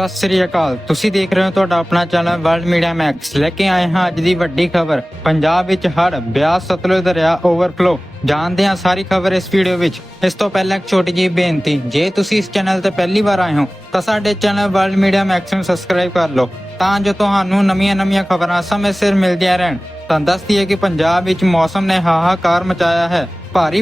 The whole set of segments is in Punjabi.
ਸਤਿ ਸ੍ਰੀ ਅਕਾਲ। ਤੁਸੀਂ ਦੇਖ ਰਹੇ ਹੋ ਤੁਹਾਡਾ ਆਪਣਾ ਚੈਨਲ ਵਰਲਡ ਮੀਡੀਆ ਮੈਕਸ। ਲੈ ਕੇ ਆਏ ਹਾਂ ਅੱਜ ਦੀ ਵੱਡੀ ਖਬਰ। ਪੰਜਾਬ ਵਿੱਚ ਹੜ੍ਹ, ਬਿਆਸ, ਸਤਲੁਜ ਦਰਿਆ, ਓਵਰਫਲੋ। ਜਾਣਦੇ ਹਾਂ ਸਾਰੀ ਖਬਰ ਇਸ ਵੀਡੀਓ ਵਿੱਚ। ਇਸ ਤੋਂ ਪਹਿਲਾਂ ਇੱਕ ਛੋਟੀ ਜਿਹੀ ਬੇਨਤੀ, ਜੇ ਤੁਸੀਂ ਇਸ ਚੈਨਲ ਤੇ ਪਹਿਲੀ ਵਾਰ ਆਏ ਹੋ, ਤਾਂ ਸਾਡੇ ਚੈਨਲ ਵਰਲਡ ਮੀਡੀਆ ਮੈਕਸ ਨੂੰ ਸਬਸਕ੍ਰਾਈਬ ਕਰ ਲਓ। ਤਾਂ ਜੋ ਤੁਹਾਨੂੰ ਨਵੀਆਂ-ਨਵੀਆਂ ਖਬਰਾਂ ਸਮੇਂ ਸਿਰ ਮਿਲਦੀਆਂ ਰਹਿਣ। ਤਾਂ ਦੱਸਦੀ ਹੈ ਕਿ ਪੰਜਾਬ ਵਿੱਚ ਮੌਸਮ ਨੇ ਹਾਹਾਕਾਰ ਮਚਾਇਆ ਹੈ। ਭਾਰੀ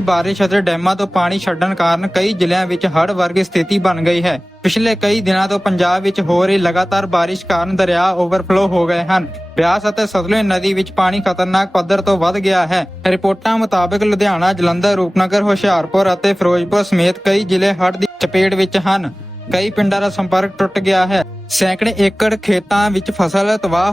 ਬਾਰਿਸ਼ ਅਤੇ ਡੈਮਾਂ ਤੋਂ ਪਾਣੀ ਛੱਡਣ ਕਾਰਨ ਕਈ ਜ਼ਿਲ੍ਹਿਆਂ ਵਿੱਚ ਹੜ੍ਹ ਵਰਗੀ ਸਥਿਤੀ ਬਣ ਗਈ ਹੈ। ਪਿਛਲੇ ਕਈ ਦਿਨਾਂ ਤੋਂ ਪੰਜਾਬ ਵਿੱਚ ਹੋ ਰਹੀ ਲਗਾਤਾਰ ਬਾਰਿਸ਼ ਕਾਰਨ ਦਰਿਆ ਓਵਰਫਲੋ ਹੋ ਗਏ ਹਨ। ਬਿਆਸ ਅਤੇ ਸਤਲੁਜ ਨਦੀ ਵਿੱਚ ਪਾਣੀ ਖਤਰਨਾਕ ਪੱਧਰ ਤੋਂ ਵੱਧ ਗਿਆ ਹੈ। ਰਿਪੋਰਟਾਂ ਮੁਤਾਬਕ ਲੁਧਿਆਣਾ, ਜਲੰਧਰ, ਰੂਪਨਗਰ, ਹੁਸ਼ਿਆਰਪੁਰ ਅਤੇ ਫਿਰੋਜ਼ਪੁਰ ਸਮੇਤ ਕਈ ਜ਼ਿਲ੍ਹੇ ਹੜ੍ਹ ਦੀ ਚਪੇਟ ਵਿੱਚ ਹਨ। ਕਈ ਪਿੰਡਾਂ ਦਾ ਸੰਪਰਕ ਟੁੱਟ ਗਿਆ ਹੈ। ਸੈਂਕੜੇ ਏਕੜ ਖੇਤਾਂ ਵਿੱਚ ਫਸਲ ਤਬਾਹ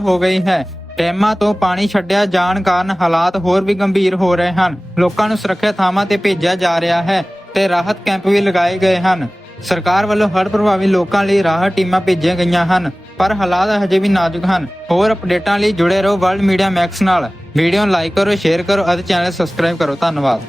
ਹੋ ਗਈ ਹੈ। ਡੈਮਾਂ ਤੋਂ ਪਾਣੀ ਛੱਡਿਆ ਜਾਣ ਕਾਰਨ ਹਾਲਾਤ ਹੋਰ ਵੀ ਗੰਭੀਰ ਹੋ ਰਹੇ ਹਨ। ਲੋਕਾਂ ਨੂੰ ਸੁਰੱਖਿਅਤ ਥਾਵਾਂ ਤੇ ਭੇਜਿਆ ਜਾ ਰਿਹਾ ਹੈ ਤੇ ਰਾਹਤ ਕੈਂਪ ਵੀ ਲਗਾਏ ਗਏ ਹਨ। ਸਰਕਾਰ ਵੱਲੋਂ ਹੜ੍ਹ ਪ੍ਰਭਾਵਿਤ ਲੋਕਾਂ ਲਈ ਰਾਹਤ ਟੀਮਾਂ ਭੇਜੀਆਂ ਗਈਆਂ ਹਨ, ਪਰ ਹਾਲਾਤ ਹਜੇ ਵੀ ਨਾਜ਼ੁਕ ਹਨ। ਹੋਰ ਅਪਡੇਟਾਂ ਲਈ ਜੁੜੇ ਰਹੋ ਵਰਲਡ ਮੀਡੀਆ ਮੈਕਸ ਨਾਲ। ਵੀਡੀਓ ਨੂੰ ਲਾਈਕ ਕਰੋ, ਸ਼ੇਅਰ ਕਰੋ ਅਤੇ ਚੈਨਲ ਸਬਸਕ੍ਰਾਈਬ ਕਰੋ। ਧੰਨਵਾਦ।